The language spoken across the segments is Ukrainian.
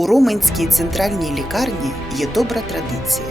У Роменській центральній лікарні є добра традиція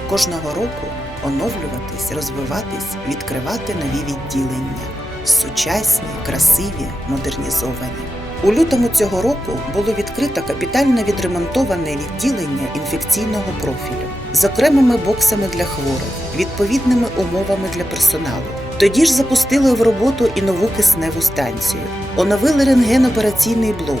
кожного року оновлюватись, розвиватись, відкривати нові відділення сучасні, красиві, модернізовані. У лютому цього року було відкрито капітально відремонтоване відділення інфекційного профілю з окремими боксами для хворих, відповідними умовами для персоналу. Тоді ж запустили в роботу і нову кисневу станцію. Оновили рентген-операційний блок,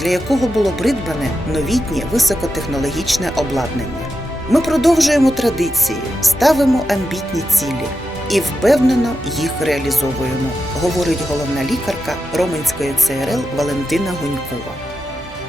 для якого було придбане новітнє високотехнологічне обладнання. Ми продовжуємо традиції, ставимо амбітні цілі і впевнено їх реалізовуємо, говорить головна лікарка Роменської ЦРЛ Валентина Гунькова.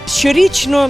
Щорічно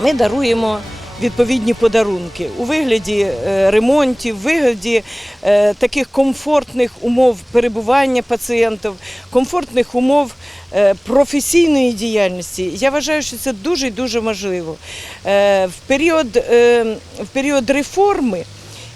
ми даруємо відповідні подарунки у вигляді е, ремонтів, у вигляді е, таких комфортних умов перебування пацієнтів, комфортних умов е, професійної діяльності. Я вважаю, що це дуже дуже важливо. В період, в період реформи.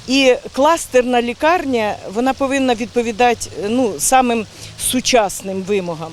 І кластерна лікарня вона повинна відповідати ну, самим сучасним вимогам.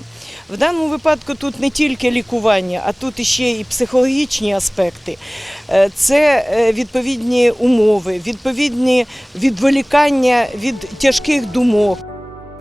В даному випадку тут не тільки лікування, а тут іще і психологічні аспекти. Е, Це е, відповідні умови, відповідні відволікання від тяжких думок.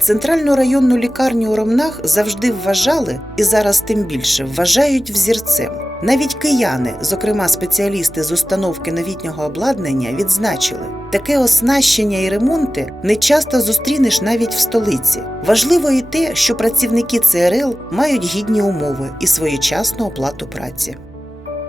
Центральну районну лікарню у Ромнах завжди вважали і зараз тим більше вважають взірцем. Навіть кияни, зокрема спеціалісти з установки новітнього обладнання, відзначили, таке оснащення і ремонти не часто зустрінеш навіть в столиці. Важливо і те, що працівники ЦРЛ мають гідні умови і своєчасну оплату праці.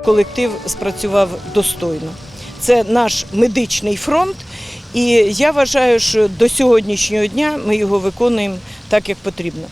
Колектив спрацював достойно. Це наш медичний фронт, і я вважаю, що до сьогоднішнього дня ми його виконуємо так, як потрібно.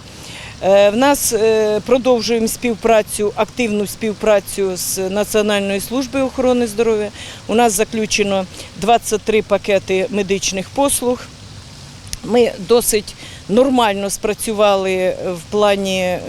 Е, В нас е, продовжуємо співпрацю, активну співпрацю з Національною службою охорони здоров'я. У нас заключено 23 пакети медичних послуг. Ми досить нормально спрацювали в плані е,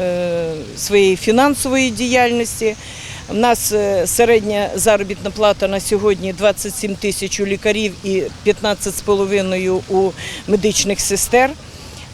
своєї фінансової діяльності. У нас середня заробітна плата на сьогодні 27 тисяч у лікарів і 15,5 у медичних сестер.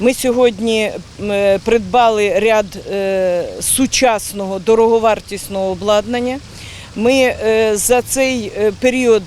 Ми сьогодні е, придбали ряд е, сучасного дороговартісного обладнання. Ми е, за цей період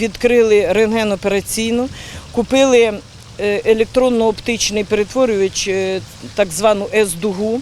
відкрили рентген-операційну, купили електронно-оптичний перетворювач, так звану С-дугу,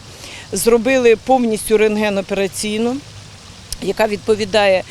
зробили повністю рентген-операційну, яка відповідає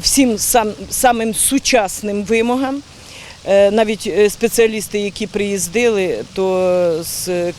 всім самим сучасним вимогам. Е, Навіть е, спеціалісти, які приїздили, то е,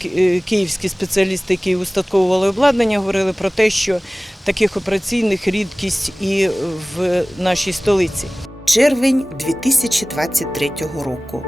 київські спеціалісти, які устатковували обладнання, говорили про те, що таких операційних рідкість і в нашій столиці. Червень 2023 року.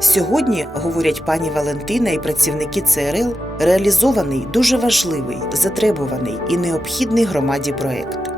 Сьогодні, говорять пані Валентина і працівники ЦРЛ, реалізований дуже важливий, затребуваний і необхідний громаді проект.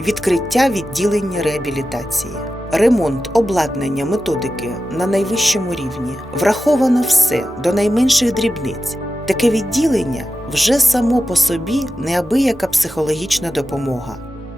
Відкриття відділення реабілітації, ремонт, обладнання, методики на найвищому рівні. Враховано все до найменших дрібниць. Таке відділення вже само по собі неабияка психологічна допомога.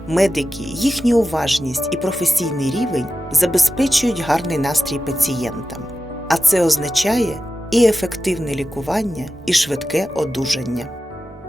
Медики, їхня уважність і професійний рівень забезпечують гарний настрій пацієнтам. А це означає і ефективне лікування, і швидке одужання.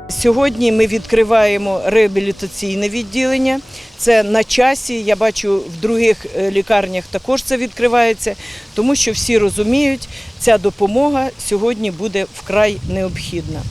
Сьогодні ми відкриваємо реабілітаційне відділення. Це на часі. Я бачу, в других е, лікарнях також це відкривається, тому що всі розуміють, ця допомога сьогодні буде вкрай необхідна.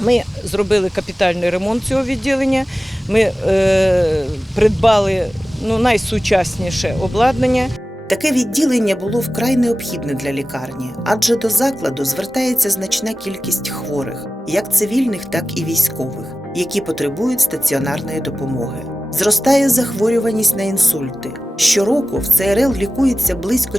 Ми зробили капітальний ремонт цього відділення. Ми е, придбали ну, найсучасніше обладнання. Таке відділення було вкрай необхідне для лікарні, адже до закладу звертається значна кількість хворих, як цивільних, так і військових, які потребують стаціонарної допомоги. Зростає захворюваність на інсульти. Щороку в ЦРЛ лікується близько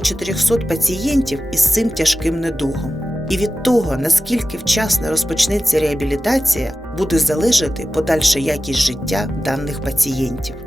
400 пацієнтів із цим тяжким недугом. І від того, наскільки вчасно розпочнеться реабілітація, буде залежати подальша якість життя даних пацієнтів.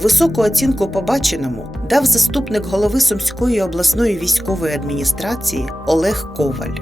Високу оцінку побаченому дав заступник голови Сумської обласної військової адміністрації Олег Коваль.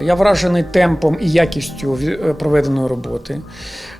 Я вражений темпом і якістю е, проведеної роботи.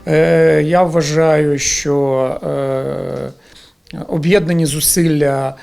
Е, Я вважаю, що е, об'єднані зусилля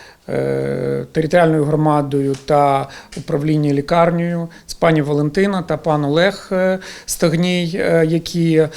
територіальною громадою та управління лікарнею, з пані Валентина та пан Олег е, Стогній, е, які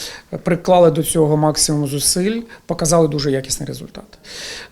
приклали до цього максимум зусиль, показали дуже якісний результат.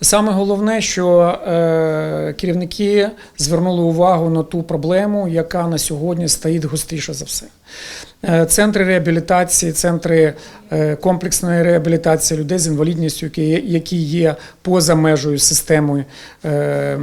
Саме головне, що е, керівники звернули увагу на ту проблему, яка на сьогодні стоїть гостріше за все. Е, Центри реабілітації, центри е, комплексної реабілітації людей з інвалідністю, які є- поза межою системи е,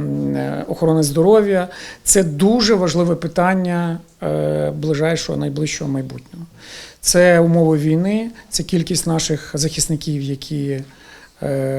охорони здоров'я, це дуже важливе питання ближайшого найближчого майбутнього. Це умови війни, це кількість наших захисників, які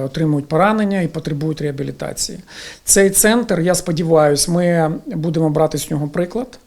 отримують поранення і потребують реабілітації. Цей центр, я сподіваюся, ми будемо брати з нього приклад.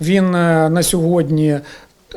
Він е, на сьогодні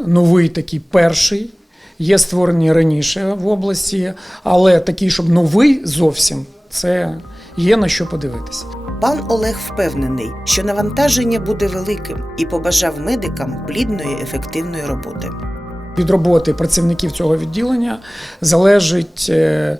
новий такий перший. Є створені раніше в області, але такий, щоб новий зовсім, це є на що подивитися. Пан Олег впевнений, що навантаження буде великим і побажав медикам плідної ефективної роботи. Від роботи працівників цього відділення залежить е,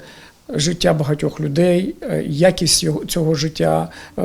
життя багатьох людей, е, якість цього життя е,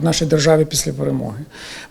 в нашій державі після перемоги.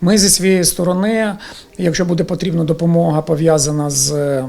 Ми зі своєї сторони, якщо буде потрібна допомога пов'язана з е,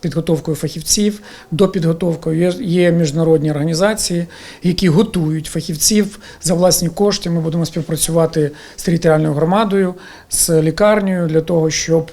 підготовкою фахівців, до підготовкою є, міжнародні організації, які готують фахівців за власні кошти. Ми будемо співпрацювати з територіальною громадою, з лікарнею для того, щоб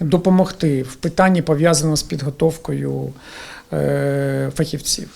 допомогти в питанні пов'язаному з підготовкою фахівців.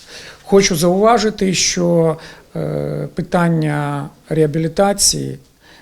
Хочу зауважити, що е, питання реабілітації,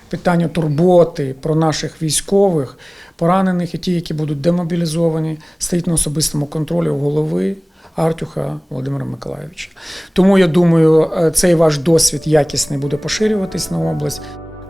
питання турботи про наших військових, поранених і ті, які будуть демобілізовані, стоїть на особистому контролі у голови Артюха Володимира Миколайовича. Тому я думаю, е, цей ваш досвід якісний буде поширюватись на область.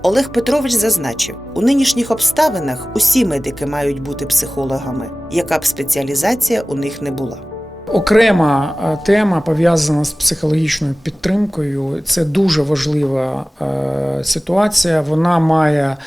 Олег Петрович зазначив, у нинішніх обставинах усі медики мають бути психологами, яка б спеціалізація у них не була. Окрема е, тема пов'язана з психологічною підтримкою. Це дуже важлива е, ситуація. Вона має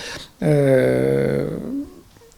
е,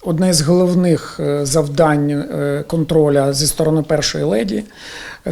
одне з головних завдань контроля зі сторони першої леді.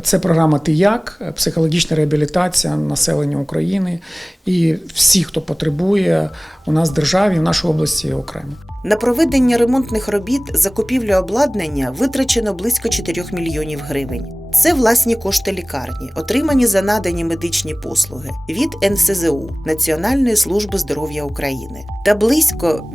Це програма «Ти як?» психологічна реабілітація населення України і всі, хто потребує у нас в державі, в нашій області окремо. На проведення ремонтних робіт, закупівлю обладнання витрачено близько 4 мільйонів гривень. Це власні кошти лікарні, отримані за надані медичні послуги від НСЗУ Національної служби здоров'я України та близько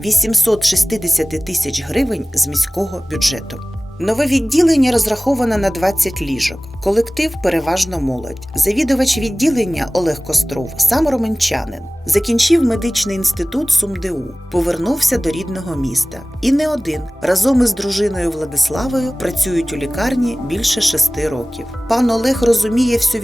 860 тисяч гривень з міського бюджету. Нове відділення розраховано на 20 ліжок. Колектив переважно молодь. Завідувач відділення Олег Костров, сам романчанин. Закінчив медичний інститут СумДУ, повернувся до рідного міста. І не один разом із дружиною Владиславою працюють у лікарні більше шести років. Пан Олег розуміє всю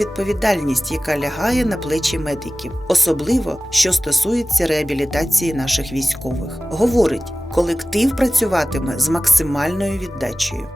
відповідальність, яка лягає на плечі медиків, особливо що стосується реабілітації наших військових. Говорить, колектив працюватиме з максимальною віддачею.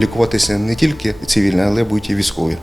Лікуватися не тільки цивільні, але будуть і військові.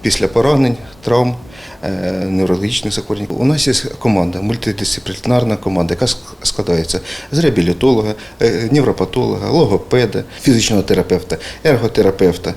Після поранень, травм, е, неврологічних захворювань. У нас є команда, мультидисциплінарна команда, яка складається з реабілітолога, е, невропатолога, логопеда, фізичного терапевта, ерготерапевта,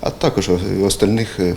а також остальних е,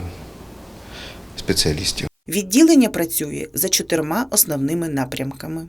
спеціалістів. Відділення працює за чотирма основними напрямками.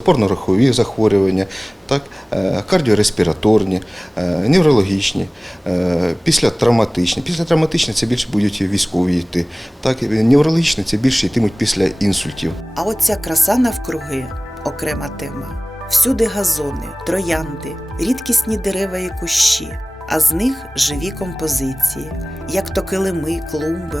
Опорно-рахові захворювання, так, е, кардіореспіраторні, е, неврологічні, е, післятравматичні. Післятравматичні це більше будуть військові йти. Так, неврологічні це більше йтимуть після інсультів. А оця краса навкруги окрема тема. Всюди газони, троянди, рідкісні дерева і кущі, а з них живі композиції, як то килими, клумби,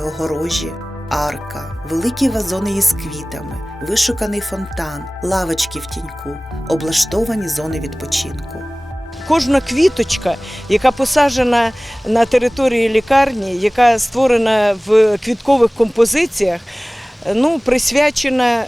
огорожі, арка, великі вазони із квітами, вишуканий фонтан, лавочки в тіньку, облаштовані зони відпочинку. Кожна квіточка, яка посаджена на території лікарні, яка створена в квіткових композиціях, ну, присвячена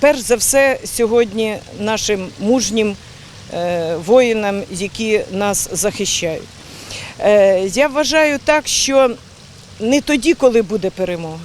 перш за все сьогодні нашим мужнім е, воїнам, які нас захищають. Е, я вважаю так, що не тоді, коли буде перемога,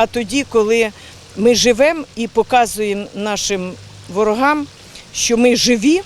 а тоді, коли ми живемо і показуємо нашим ворогам, що ми живі,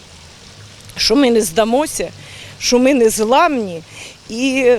що ми не здамося, що ми не зламні. І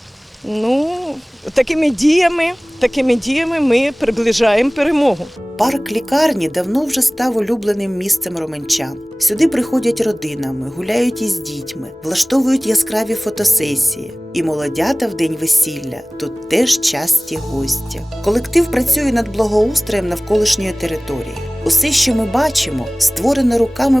Ну, такими діями, такими діями ми приближаємо перемогу. Парк лікарні давно вже став улюбленим місцем романчан. Сюди приходять родинами, гуляють із дітьми, влаштовують яскраві фотосесії. І молодята в день весілля тут теж часті гості. Колектив працює над благоустроєм навколишньої території. Усе, що ми бачимо, створено руками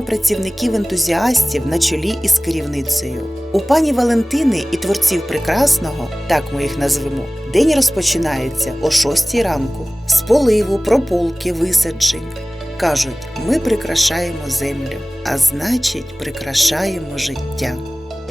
працівників-ентузіастів на чолі із керівницею. У пані Валентини і творців прекрасного, так ми їх назвемо, день розпочинається о 6 ранку з поливу, прополки, висаджень. Кажуть, ми прикрашаємо землю, а значить, прикрашаємо життя.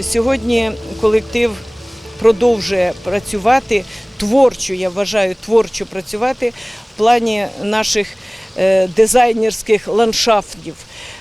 Сьогодні колектив продовжує працювати творчо, я вважаю, творчо працювати в плані наших е, дизайнерських ландшафтів,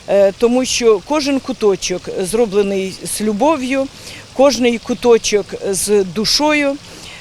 Е, тому що кожен куточок зроблений з любов'ю, кожний куточок з душою.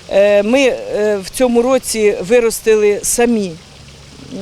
Е, Ми е, в цьому році виростили самі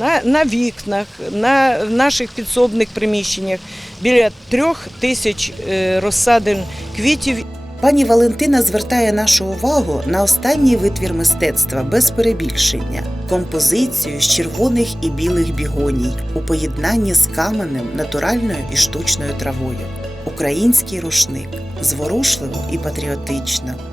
на, на вікнах, на наших підсобних приміщеннях біля трьох тисяч е, розсадин квітів Пані Валентина звертає нашу увагу на останній витвір мистецтва без перебільшення композицію з червоних і білих бігоній у поєднанні з каменем, натуральною і штучною травою. Український рушник зворушливо і патріотично,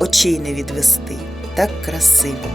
очей не відвести, так красиво.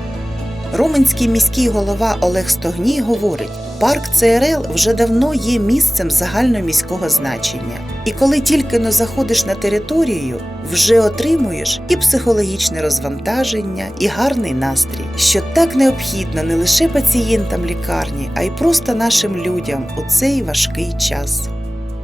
Роменський міський голова Олег Стогній говорить, парк ЦРЛ вже давно є місцем загальноміського значення. І коли тільки но заходиш на територію, вже отримуєш і психологічне розвантаження, і гарний настрій, що так необхідно не лише пацієнтам лікарні, а й просто нашим людям у цей важкий час.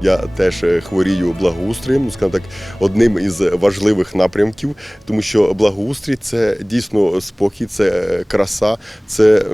Я теж е, хворію благоустроєм, ну, скажімо так, одним із важливих напрямків, тому що благоустрій це дійсно спокій, це е, краса, це,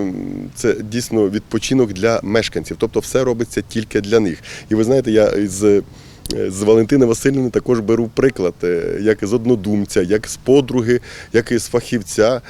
це дійсно відпочинок для мешканців. Тобто все робиться тільки для них. І ви знаєте, я із е, з Валентини Васильівни також беру приклад, як з однодумця, як з подруги, як і з фахівця.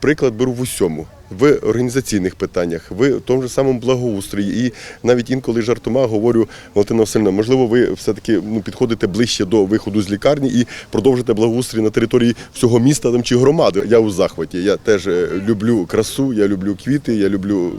Приклад беру в усьому. В організаційних питаннях, в тому ж самому благоустрої. І навіть інколи жартома говорю, Валентина Васильівна, можливо, ви все-таки ну, підходите ближче до виходу з лікарні і продовжите благоустрій на території всього міста там, чи громади. Я у захваті. Я теж е, люблю красу, я люблю квіти, я люблю,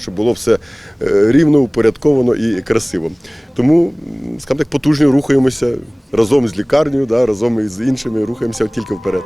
щоб було все е, рівно, упорядковано і красиво. Тому, скажімо так, потужно рухаємося разом з лікарнею, да, разом із іншими рухаємося тільки вперед.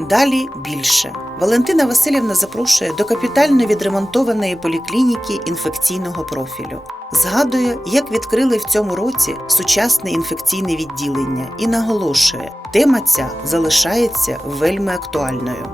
Далі більше. Валентина Васильівна запрошує до капітально відремонтованої поліклініки інфекційного профілю. Згадує, як відкрили в цьому році сучасне інфекційне відділення і наголошує, тема ця залишається вельми актуальною.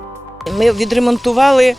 Ми відремонтували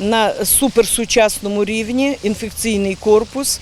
на суперсучасному рівні інфекційний корпус.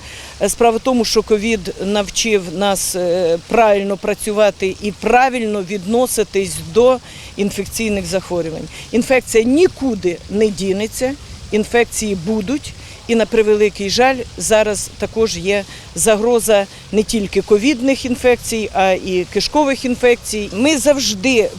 Справа в тому, що ковід навчив нас е, правильно працювати і правильно відноситись до інфекційних захворювань. Інфекція нікуди не дінеться, інфекції будуть. І на превеликий жаль, зараз також є загроза не тільки ковідних інфекцій, а і кишкових інфекцій. Ми завжди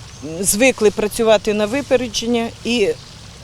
звикли працювати на випередження, і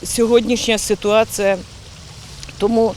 сьогоднішня ситуація тому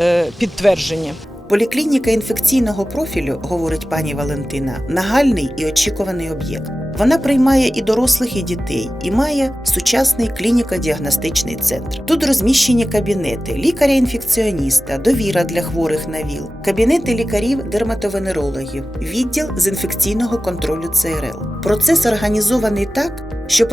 е, підтвердження. Поліклініка інфекційного профілю, говорить пані Валентина, нагальний і очікуваний об'єкт. Вона приймає і дорослих, і дітей, і має сучасний клініко-діагностичний центр. Тут розміщені кабінети лікаря-інфекціоніста, довіра для хворих на ВІЛ, кабінети лікарів-дерматовенерологів, відділ з інфекційного контролю ЦРЛ. Процес організований так, щоб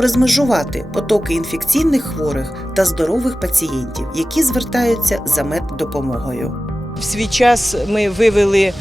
розмежувати потоки інфекційних хворих та здорових пацієнтів, які звертаються за меддопомогою. В свій час ми вивели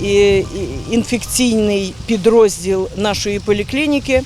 і- і інфекційний підрозділ нашої поліклініки,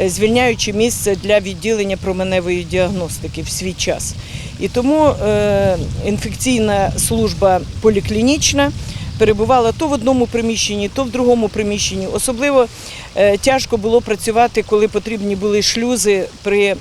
е, звільняючи місце для відділення променевої діагностики в свій час. І тому е, інфекційна служба поліклінічна перебувала то в одному приміщенні, то в другому приміщенні. Особливо е, тяжко було працювати, коли потрібні були шлюзи при е,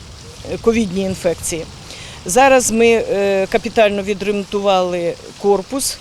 ковідній інфекції. Зараз ми е, капітально відремонтували корпус,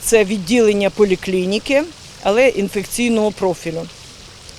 це відділення поліклініки, але інфекційного профілю.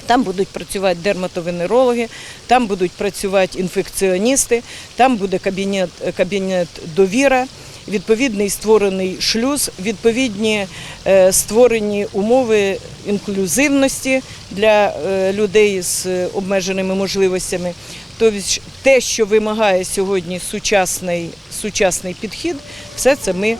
Там будуть працювати дерматовенерологи, там будуть працювати інфекціоністи, там буде кабінет, кабінет довіра, відповідний створений шлюз, відповідні е, створені умови інклюзивності для е, людей з е, обмеженими можливостями. Тобто те, що вимагає сьогодні сучасний, сучасний підхід, все це ми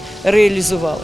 реалізували.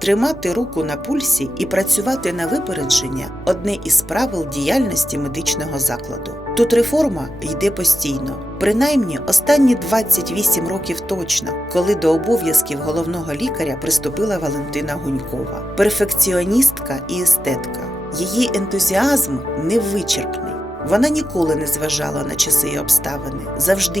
Тримати руку на пульсі і працювати на випередження одне із правил діяльності медичного закладу. Тут реформа йде постійно, принаймні останні 28 років точно, коли до обов'язків головного лікаря приступила Валентина Гунькова, перфекціоністка і естетка. Її ентузіазм невичерпний. Вона ніколи не зважала на часи і обставини, завжди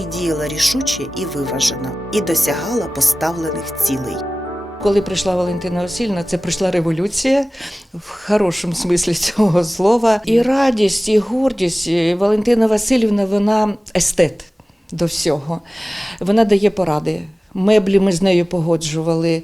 діяла рішуче і виважено, і досягала поставлених цілей. Коли прийшла Валентина Васильівна, це прийшла революція в хорошому смислі цього слова. І радість, і гордість. Валентина Васильівна, вона естет до всього. Вона дає поради. Меблі ми з нею погоджували.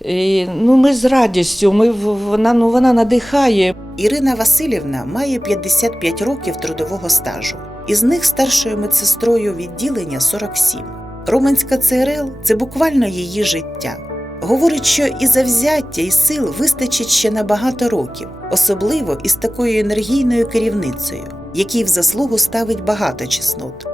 І, ну, ми з радістю, ми, вона, ну, вона надихає. Ірина Васильівна має 55 років трудового стажу. Із них старшою медсестрою відділення 47. Роменська ЦРЛ це буквально її життя. Говорить, що і завзяття, і сил вистачить ще на багато років, особливо із такою енергійною керівницею, якій в заслугу ставить багато чеснот,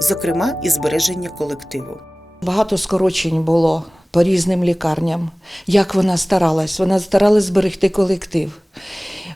зокрема і збереження колективу. Багато скорочень було по різним лікарням. Як вона старалась? Вона старалась зберегти колектив.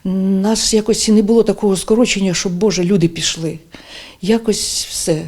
Нас якось і не було такого скорочення, щоб Боже, люди пішли. Якось все.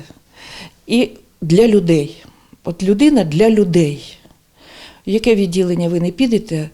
І для людей. От людина для людей. В яке відділення ви не підете,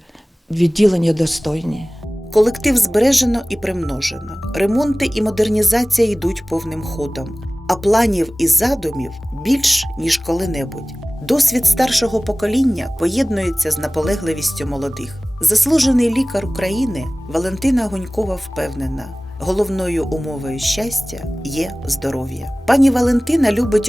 відділення достойні. Колектив збережено і примножено. Ремонти і модернізація йдуть повним ходом, а планів і задумів більш ніж коли-небудь. Досвід старшого покоління поєднується з наполегливістю молодих. Заслужений лікар України Валентина Гунькова впевнена. Головною умовою щастя є здоров'я. Пані Валентина любить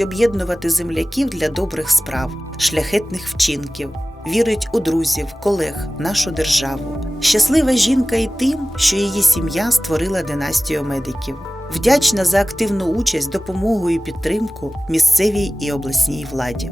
об'єднувати земляків для добрих справ, шляхетних вчинків, вірить у друзів, колег, нашу державу. Щаслива жінка і тим, що її сім'я створила династію медиків. Вдячна за активну участь, допомогу і підтримку місцевій і обласній владі.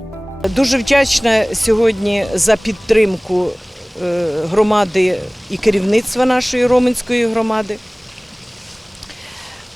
Дуже вдячна сьогодні за підтримку е, громади і керівництва нашої Роменської громади.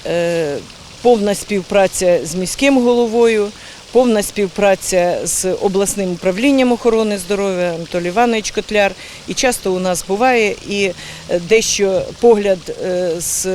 Е, Повна співпраця з міським головою, повна співпраця з обласним управлінням охорони здоров'я Анатолій Іванович Котляр. І часто у нас буває і е, дещо погляд е, з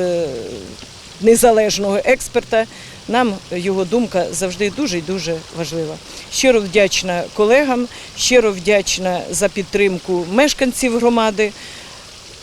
незалежного експерта. Нам його думка завжди дуже і дуже важлива. Щиро вдячна колегам, щиро вдячна за підтримку мешканців громади.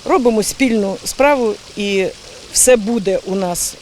Робимо спільну справу і все буде у нас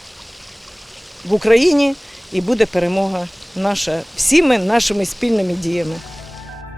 в Україні і буде перемога наша всіми нашими спільними діями.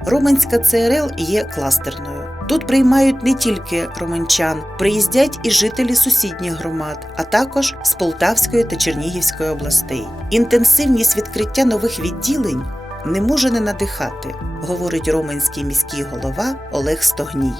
Роменська ЦРЛ є кластерною. Тут приймають не тільки романчан, приїздять і жителі сусідніх громад, а також з Полтавської та Чернігівської областей. Інтенсивність відкриття нових відділень не може не надихати, говорить роменський міський голова Олег Стогній.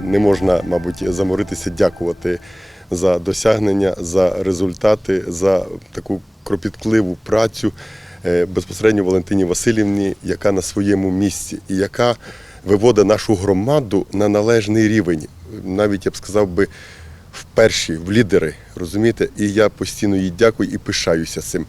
Не можна, мабуть, заморитися, дякувати за досягнення, за результати, за таку кропіткливу працю безпосередньо Валентині Васильівні, яка на своєму місці і яка виводить нашу громаду на належний рівень. Навіть я б сказав би. В перші, в лідери, розумієте, і я постійно їй дякую і пишаюся цим.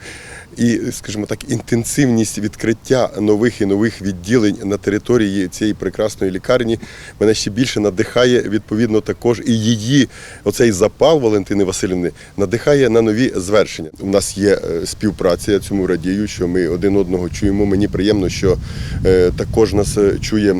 І, скажімо так, інтенсивність відкриття нових і нових відділень на території цієї прекрасної лікарні мене ще більше надихає, відповідно, також і її оцей запал Валентини Васильівни надихає на нові звершення. У нас є е, співпраця, я цьому радію, що ми один одного чуємо. Мені приємно, що е, також нас е, чує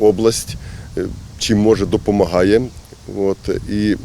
область, чим може допомагає. От і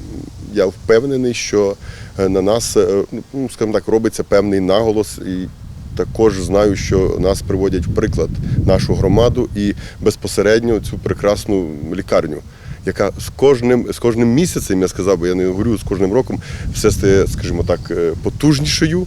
я впевнений, що е, на нас, е, ну скажімо так, робиться певний наголос, і також знаю, що нас приводять в приклад нашу громаду і безпосередньо цю прекрасну лікарню. Яка з кожним з кожним місяцем, я сказав би, я не говорю з кожним роком, все стає, скажімо так, е, потужнішою.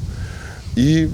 І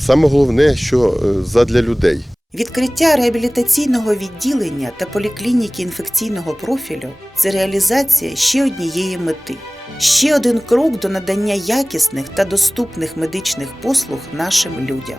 саме головне, що задля людей. Відкриття реабілітаційного відділення та поліклініки інфекційного профілю це реалізація ще однієї мети Ще один крок до надання якісних та доступних медичних послуг нашим людям.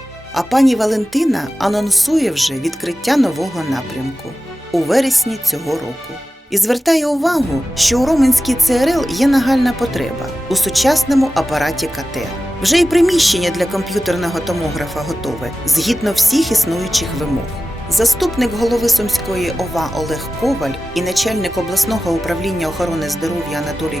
А пані Валентина анонсує вже відкриття нового напрямку у вересні цього року. І звертає увагу, що у Роменській ЦРЛ є нагальна потреба у сучасному апараті КТ. Вже і приміщення для комп'ютерного томографа готове згідно всіх існуючих вимог. Заступник голови Сумської ОВА Олег Коваль і начальник обласного управління охорони здоров'я Анатолій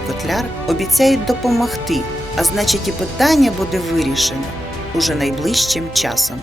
Котляр обіцяють допомогти, а значить і питання буде вирішене уже найближчим часом.